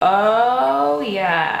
Oh yeah.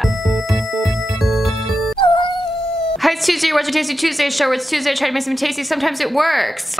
Hi, it's you're watching Tasty Tuesday show where it's Tuesday, I try to make something tasty, sometimes it works.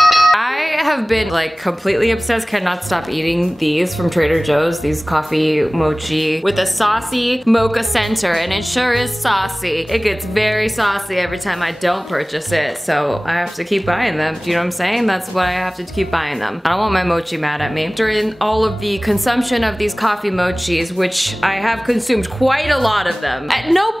I have been like completely obsessed, cannot stop eating these from Trader Joe's, these coffee mochi with a saucy mocha center, and it sure is saucy. It gets very saucy every time I don't purchase it, so I have to keep buying them. Do you know what I'm saying? That's why I have to keep buying them. I don't want my mochi mad at me. During all of the consumption of these coffee mochis, which I have consumed quite a lot of them, at no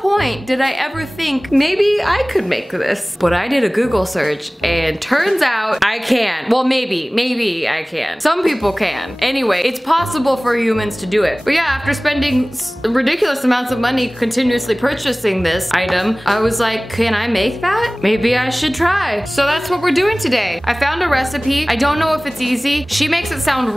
point did I ever think maybe I could make this. But I did a Google search and turns out I can. Well, maybe, maybe I can. Some people can. Anyway, it's possible for humans to do it. But yeah, after spending ridiculous amounts of money continuously purchasing this item, I was like, can I make that? Maybe I should try. So that's what we're doing today. I found a recipe. I don't know if it's easy. She makes it sound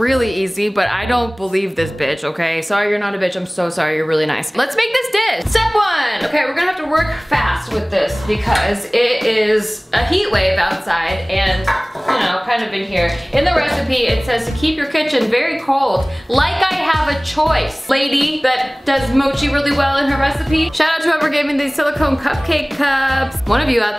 really easy, but I don't believe this bitch, okay? Sorry you're not a bitch. I'm so sorry. You're really nice. Let's make this dish. Step one. Okay, we're gonna have to work fast with this because it is a heat wave outside and, you know, kind of in here. In the recipe, it says to keep your kitchen very cold, like I have a choice. Lady that does mochi really well in her recipe. Shout out to whoever gave me these silicone cupcake cups. One of you out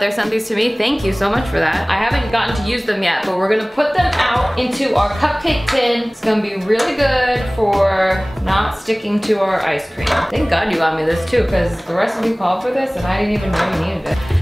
there sent these to me. Thank you so much for that. I haven't gotten to use them yet, but we're gonna put them out into our cupcake tin. It's gonna be really good for not sticking to our ice cream. Thank God you got me this too, because the recipe called for this and I didn't even know you needed it.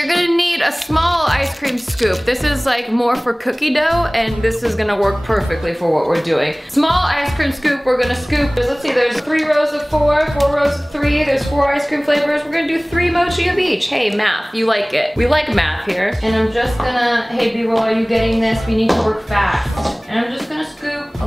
You're gonna need a small ice cream scoop. This is like more for cookie dough and this is gonna work perfectly for what we're doing. Small ice cream scoop, we're gonna scoop, let's see, there's three rows of four, four rows of three, there's four ice cream flavors. We're gonna do three mochi of each. Hey, math, you like it. We like math here. And I'm just gonna, hey B-roll, are you getting this? We need to work fast. And I'm just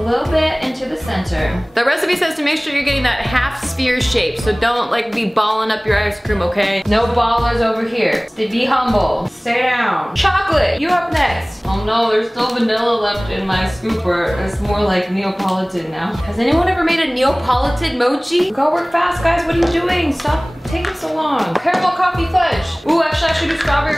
little bit into the center. The recipe says to make sure you're getting that half sphere shape, so don't like be balling up your ice cream, okay? No ballers over here. Stay, be humble. Stay down. Chocolate, you up next. Oh no, there's still vanilla left in my scooper. It's more like Neapolitan now. Has anyone ever made a Neapolitan mochi? Go work fast, guys. What are you doing? Stop taking so long. Caramel coffee fudge. Ooh, actually I should do strawberry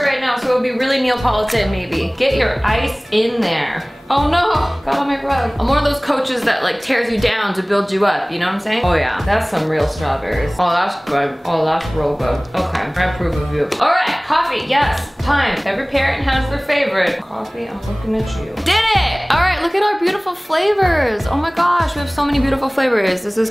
right now, so it would be really Neapolitan maybe. Get your ice in there. Oh no, got on my rug. I'm one of those coaches that like tears you down to build you up, you know what I'm saying? Oh yeah, that's some real strawberries. Oh, that's good. Oh, that's real good. Okay, I approve of you. All right, coffee, yes, time. Every parent has their favorite. Coffee, I'm looking at you. Did it! All right, look at our beautiful flavors. Oh my gosh, we have so many beautiful flavors. This is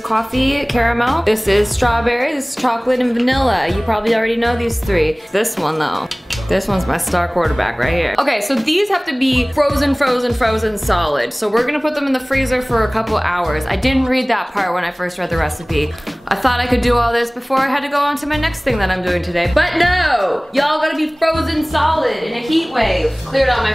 coffee, caramel. This is strawberry, this is chocolate and vanilla. You probably already know these three. This one though. This one's my star quarterback right here. Okay, so these have to be frozen, frozen, frozen solid. So we're gonna put them in the freezer for a couple hours. I didn't read that part when I first read the recipe. I thought I could do all this before I had to go on to my next thing that I'm doing today. But no, y'all gotta be frozen solid in a heat wave. Cleared out my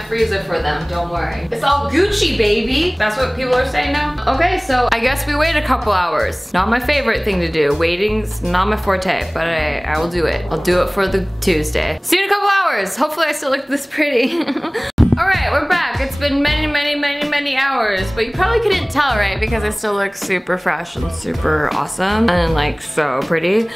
freezer for them, don't worry. It's all Gucci, baby. That's what people are saying now. Okay, so I guess we wait a couple hours. Not my favorite thing to do. Waiting's not my forte, but I, I will do it. I'll do it for the Tuesday. See you in a couple hours. Hopefully I still look this pretty. All right, we're back. It's been many, many, many, many hours, but you probably couldn't tell, right? Because I still look super fresh and super awesome and like so pretty.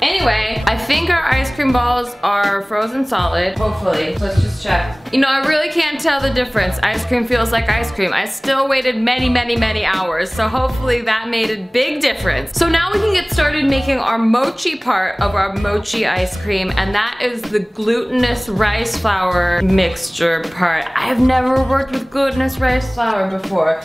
Anyway, I think our ice cream balls are frozen solid, hopefully. Let's just check. You know, I really can't tell the difference. Ice cream feels like ice cream. I still waited many, many, many hours, so hopefully that made a big difference. So now we can get started making our mochi part of our mochi ice cream, and that is the glutinous rice flour mixture part. I have never worked with glutinous rice flour before.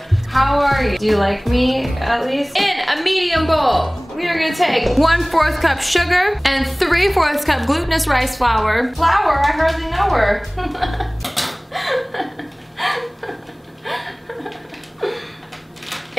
How are you? Do you like me at least? In a medium bowl, we are gonna take one fourth cup sugar and three fourths cup glutinous rice flour. Flour, I hardly know her.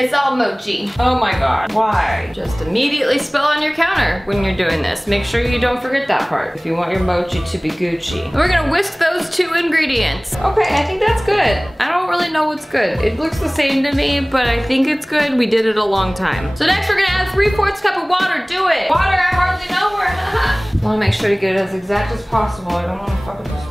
It's all mochi. Oh my god. Why? Just immediately spill on your counter when you're doing this. Make sure you don't forget that part if you want your mochi to be Gucci. We're gonna whisk those two ingredients. Okay, I think that's good. I don't really know what's good. It looks the same to me, but I think it's good. We did it a long time. So next we're gonna add 3 fourths cup of water. Do it. Water, I hardly know where. I wanna make sure to get it as exact as possible. I don't wanna fuck up.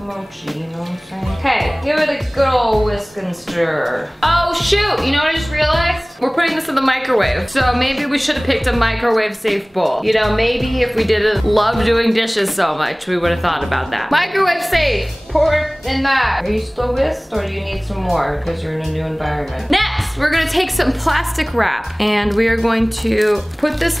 Mochi, you know what I'm saying? Okay, give it a good old whisk and stir. Oh shoot, you know what I just realized? We're putting this in the microwave. So maybe we should have picked a microwave safe bowl. You know, maybe if we didn't love doing dishes so much, we would have thought about that. Microwave safe, pour it in that. Are you still whisked or do you need some more because you're in a new environment? Next, we're gonna take some plastic wrap and we are going to put this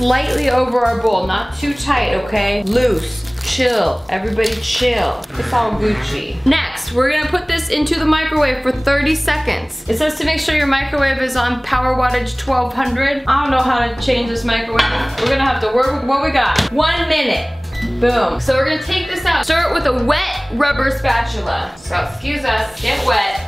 lightly over our bowl, not too tight, okay? Loose chill. Everybody chill. It's all Gucci. Next, we're gonna put this into the microwave for 30 seconds. It says to make sure your microwave is on power wattage 1200. I don't know how to change this microwave. We're gonna have to work with what we got. One minute. Boom. So we're gonna take this out. Start with a wet rubber spatula. So excuse us, get wet.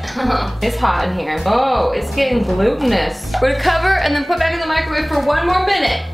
it's hot in here. Oh, it's getting glutinous. We're gonna cover and then put back in the microwave for one more minute.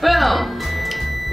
Boom.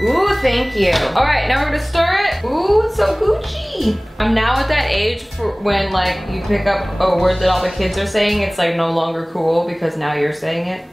Ooh, thank you. All right, now we're gonna stir it. Ooh, it's so Gucci. I'm now at that age for when like you pick up a word that all the kids are saying, it's like no longer cool because now you're saying it.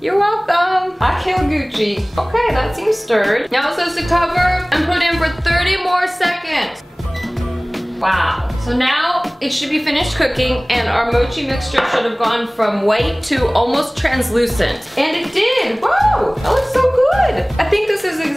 You're welcome. I kill Gucci. Okay, that seems stirred. Now it says to cover and put in for 30 more seconds. Wow. So now it should be finished cooking and our mochi mixture should have gone from white to almost translucent. And it did. Whoa, that looks so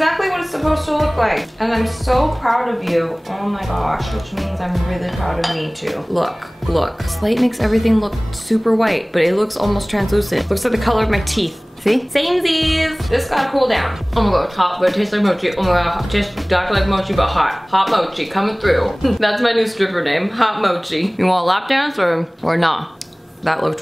exactly what it's supposed to look like. And I'm so proud of you. Oh my gosh, which means I'm really proud of me too. Look, look. This light makes everything look super white, but it looks almost translucent. Looks like the color of my teeth. See? Samesies. This gotta cool down. Oh my god, it's hot, but it tastes like mochi. Oh my god, just dark like mochi, but hot. Hot mochi coming through. That's my new stripper name, Hot Mochi. You want a lap dance or, or nah? That looked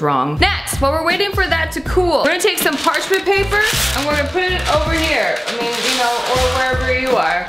wrong. Next, while we're waiting for that to cool, we're gonna take some parchment paper and we're gonna put it over here. I mean, you know, or wherever you are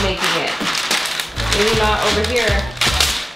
making it. Maybe not over here,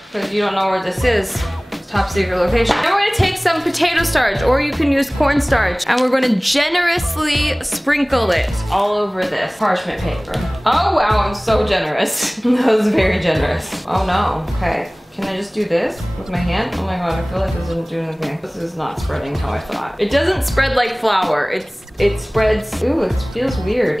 because you don't know where this is top secret location. Now we're gonna take some potato starch or you can use cornstarch and we're gonna generously sprinkle it all over this parchment paper. Oh wow, I'm so generous. that was very generous. Oh no, okay. Can I just do this with my hand? Oh my god, I feel like this isn't doing anything. This is not spreading how I thought. It doesn't spread like flour. It's it spreads. Ooh, it feels weird.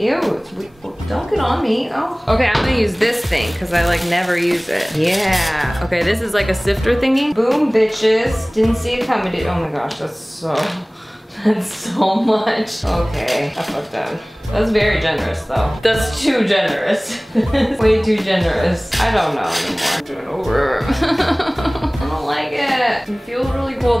Ew, weird. Don't get on me. Oh. Okay, I'm gonna use this thing because I like never use it. Yeah. Okay, this is like a sifter thingy. Boom, bitches. Didn't see it coming. Did oh my gosh, that's so. That's so much. Okay, I fucked up. That's very generous though. That's too generous. Way too generous. I don't know anymore. Do over. I don't like it. It feels really cool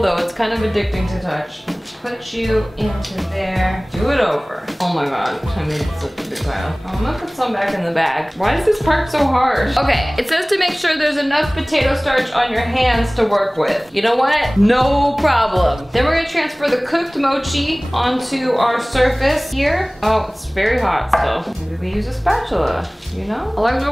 though. It's kind of addicting to touch. Put you into there. Do it over. Oh my god, I made such a big pile. I'm gonna put some back in the bag. Why is this part so hard? Okay, it says to make sure there's enough potato starch on your hands to work with. You know what? No problem. Then we're gonna transfer the cooked mochi onto our surface here. Oh, it's very hot still. Maybe we use a spatula, you know? I like the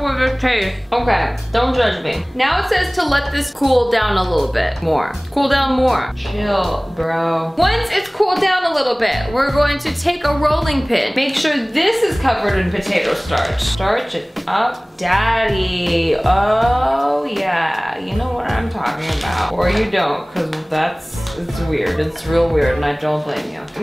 way it tastes. Okay, don't judge me. Now it says to let this cool down a little bit more. Cool down more. Chill, bro. Once it's cooled down a little bit, we're going to take a rolling pin. Make sure this is covered in potato starch. Starch it up, daddy. Oh yeah, you know what I'm talking about. Or you don't, because that's, it's weird. It's real weird and I don't blame you.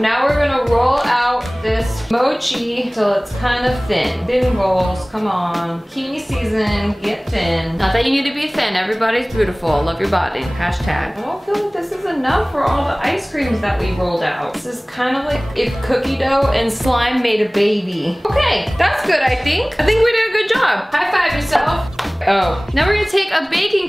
Now we're gonna roll out this mochi till it's kind of thin. Thin rolls, come on. Bikini season, get thin. Not that you need to be thin, everybody's beautiful. Love your body, hashtag. I don't feel like this is enough for all the ice creams that we rolled out. This is kind of like if cookie dough and slime made a baby. Okay, that's good, I think. I think we did a good job. High five yourself. Oh, now we're gonna take a baking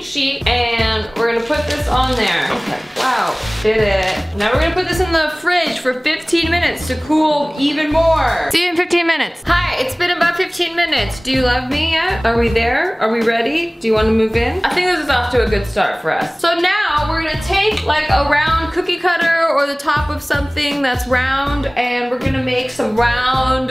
sheet and we're gonna put this on there. Okay, wow, did it. Now we're gonna put this in the fridge for 15 minutes to cool even more. See you in 15 minutes. Hi, it's been about 15 minutes. Do you love me yet? Are we there? Are we ready? Do you wanna move in? I think this is off to a good start for us. So now we're gonna take like a round cookie cutter the top of something that's round and we're gonna make some round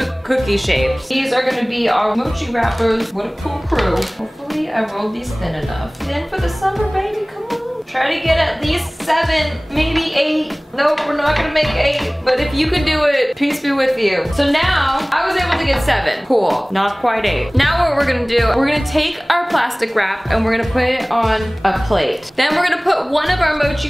cookie shapes. These are gonna be our mochi wrappers. What a cool crew. Hopefully I rolled these thin enough. Thin for the summer, baby, come on. Try to get at least seven, maybe eight. Nope, we're not gonna make eight, but if you can do it, peace be with you. So now, I was able to get seven. Cool, not quite eight. Now what we're gonna do, we're gonna take our plastic wrap and we're gonna put it on a plate. Then we're gonna put one of our mochi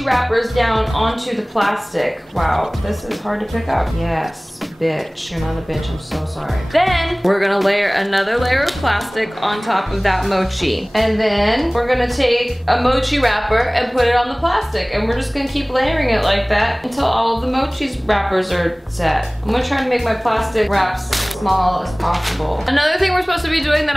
wrappers down onto the plastic. Wow, this is hard to pick up. Yes. Bitch. You're not a bitch, I'm so sorry. Then we're gonna layer another layer of plastic on top of that mochi. And then we're gonna take a mochi wrapper and put it on the plastic. And we're just gonna keep layering it like that until all of the mochi's wrappers are set. I'm gonna try to make my plastic wraps small as possible. Another thing we're supposed to be doing that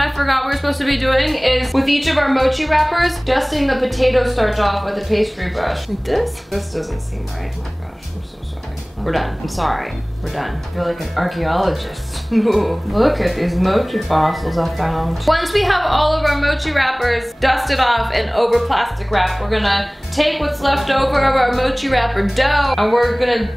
I forgot we are supposed to be doing is with each of our mochi wrappers, dusting the potato starch off with a pastry brush. Like this? This doesn't seem right. Oh my gosh, I'm so sorry. We're done. I'm sorry. We're done. I feel like an archaeologist. Look at these mochi fossils I found. Once we have all of our mochi wrappers dusted off and over plastic wrap, we're gonna take what's left over of our mochi wrapper dough and we're gonna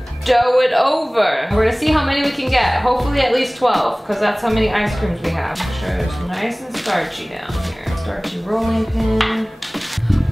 dough it over. We're gonna see how many we can get. Hopefully at least 12, because that's how many ice creams we have. Make sure it's nice and starchy down here. Starchy rolling pin.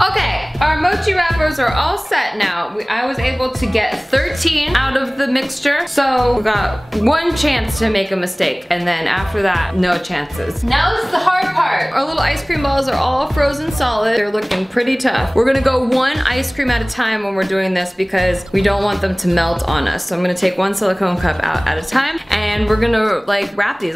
Okay, our mochi wrappers are all set now. We, I was able to get 13 out of the mixture, so we got one chance to make a mistake, and then after that, no chances. Now is the hard part. Our little ice cream balls are all frozen solid. They're looking pretty tough. We're gonna go one ice cream at a time when we're doing this because we don't want them to melt on us. So I'm gonna take one silicone cup out at a time, and we're gonna like wrap these.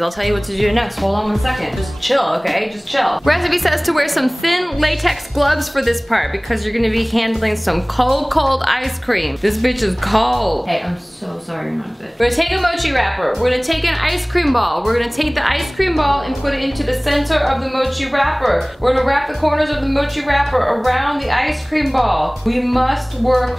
I'll tell you what to do next. Hold on one second. Just chill, okay? Just chill. Recipe says to wear some thin latex gloves for this part because you're gonna be handling some cold, cold ice cream. This bitch is cold. Hey, I'm so sorry you're not a bitch. We're gonna take a mochi wrapper. We're gonna take an ice cream ball. We're gonna take the ice cream ball and put it into the center of the mochi wrapper. We're gonna wrap the corners of the mochi wrapper around the ice cream ball. We must work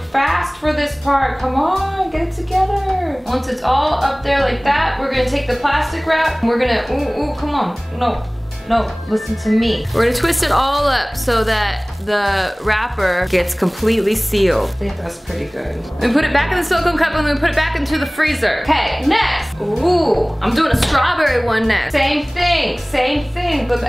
fast for this part. Come on, get it together. Once it's all up there like that, we're gonna take the plastic wrap. We're gonna, ooh, ooh, come on. No, no, listen to me. We're gonna twist it all up so that the wrapper gets completely sealed. I think that's pretty good. We put it back in the silicone cup and then we put it back into the freezer. Okay, next. Ooh, I'm doing a strawberry one next. Same thing, same thing. But the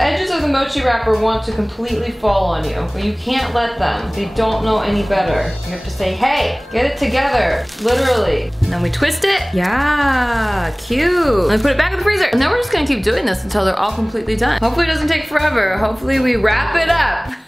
edges of the mochi wrapper want to completely fall on you, but you can't let them. They don't know any better. You have to say, hey, get it together, literally. And then we twist it. Yeah, cute. And we put it back in the freezer. And then we're just gonna keep doing this until they're all completely done. Hopefully it doesn't take forever. Hopefully we wrap it up.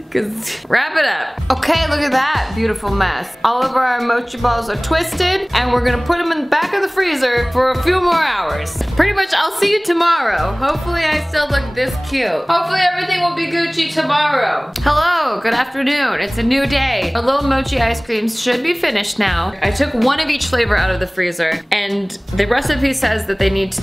Cause wrap it up. Okay, look at that beautiful mess. All of our mochi balls are twisted and we're gonna put them in the back of the freezer for a few more hours. Pretty much I'll see you tomorrow. Hopefully I still look this cute. Hopefully everything will be Gucci tomorrow. Hello, good afternoon. It's a new day. Our little mochi ice creams should be finished now. I took one of each flavor out of the freezer and the recipe says that they need to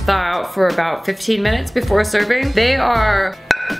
thaw out for about 15 minutes before serving. They are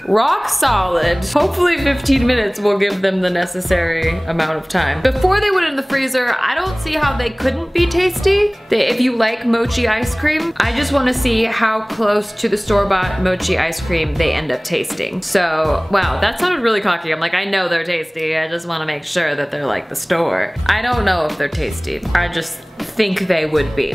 rock solid. Hopefully 15 minutes will give them the necessary amount of time. Before they went in the freezer, I don't see how they couldn't be tasty. They, if you like mochi ice cream, I just wanna see how close to the store-bought mochi ice cream they end up tasting. So, wow, that sounded really cocky. I'm like, I know they're tasty. I just wanna make sure that they're like the store. I don't know if they're tasty. I just think they would be.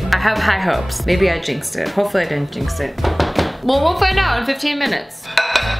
I have high hopes. Maybe I jinxed it. Hopefully I didn't jinx it. Well, we'll find out in 15 minutes.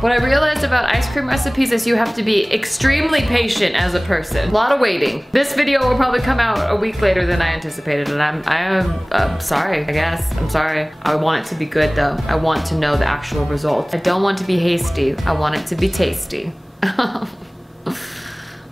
What I realized about ice cream recipes is you have to be extremely patient as a person. A lot of waiting. This video will probably come out a week later than I anticipated and I'm, I am uh, sorry, I guess. I'm sorry. I want it to be good though. I want to know the actual result. I don't want to be hasty. I want it to be tasty.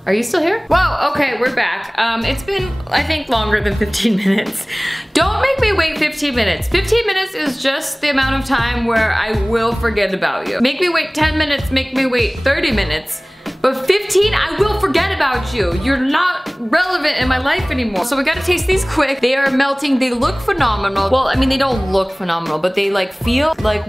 Are you still here? Whoa, okay, we're back. Um, it's been, I think, longer than 15 minutes. Don't make me wait 15 minutes. 15 minutes is just the amount of time where I will forget about you. Make me wait 10 minutes, make me wait 30 minutes. But 15, I will forget about you. You're not relevant in my life anymore. So we gotta taste these quick. They are melting, they look phenomenal. Well, I mean, they don't look phenomenal, but they like feel like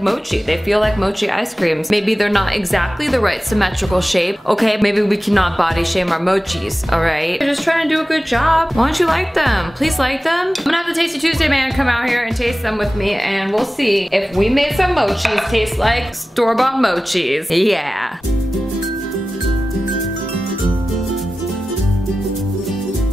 mochi. They feel like mochi ice creams. Maybe they're not exactly the right symmetrical shape. Okay, maybe we cannot body shame our mochis, all right? They're just trying to do a good job. Why don't you like them? Please like them. I'm gonna have the Tasty Tuesday man come out here and taste them with me and we'll see if we made some mochis taste like store-bought mochis. Yeah.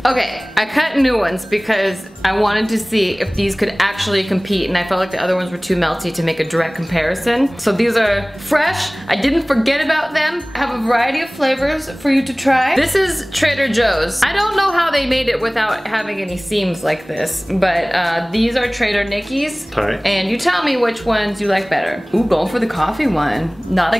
Okay, I cut new ones because I wanted to see if these could actually compete and I felt like the other ones were too melty to make a direct comparison. So these are fresh. I didn't forget about them. I have a variety of flavors for you to try. This is Trader Joe's. I don't know how they made it without having any seams like this, but uh, these are Trader Nicky's. Okay. And you tell me which ones you like better. Ooh, going for the coffee one. Not a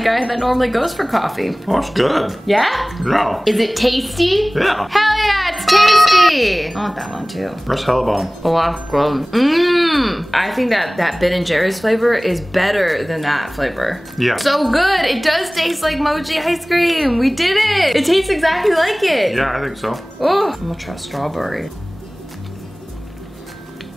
guy that normally goes for coffee. Oh, it's good. Yeah? No. Is it tasty? Yeah. Hell yeah, That's tasty. I want that one too. That's hella bomb. Alaska. Oh, mmm. I think that that Ben and Jerry's flavor is better than that flavor. Yeah. So good. It does taste like mochi ice cream. We did it. It tastes exactly like it. Yeah, I think so. Oh, I'm gonna try strawberry.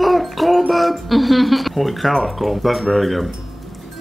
Oh, cold, bud. Holy cow, it's cold. That's very good.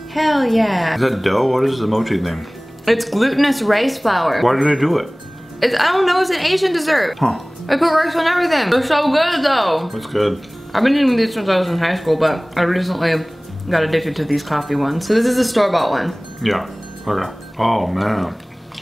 Hell yeah. Is that dough? What is the mochi thing? It's glutinous rice flour. Why do they do it? It's, I don't know, it's an Asian dessert. Huh. I put rice on everything. They're so good though. It's good. I've been eating these since I was in high school, but I recently got addicted to these coffee ones. So this is a store-bought one. Yeah. Okay. Oh, man.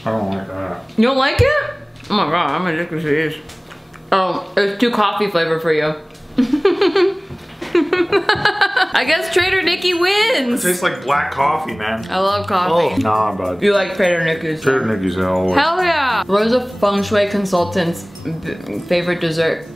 I don't like that. You don't like it? Oh my god, I'm addicted to these. Oh, it's too coffee flavor for you. I guess Trader Nicky It wins. tastes like black coffee, man. I love coffee. Oh, nah, bud. You like Trader Nicky's? Trader Nicky's hell. Hell yeah. What is a feng shui consultant's favorite dessert?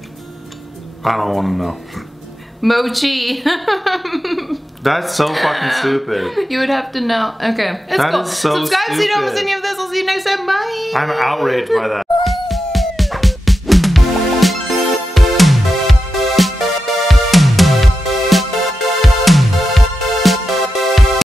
I don't want to know. Mochi. That's so fucking stupid. you would have to know. Okay, let's That go. is so Subscribe so you don't miss any of this. I'll see you next time. Bye. I'm outraged by that.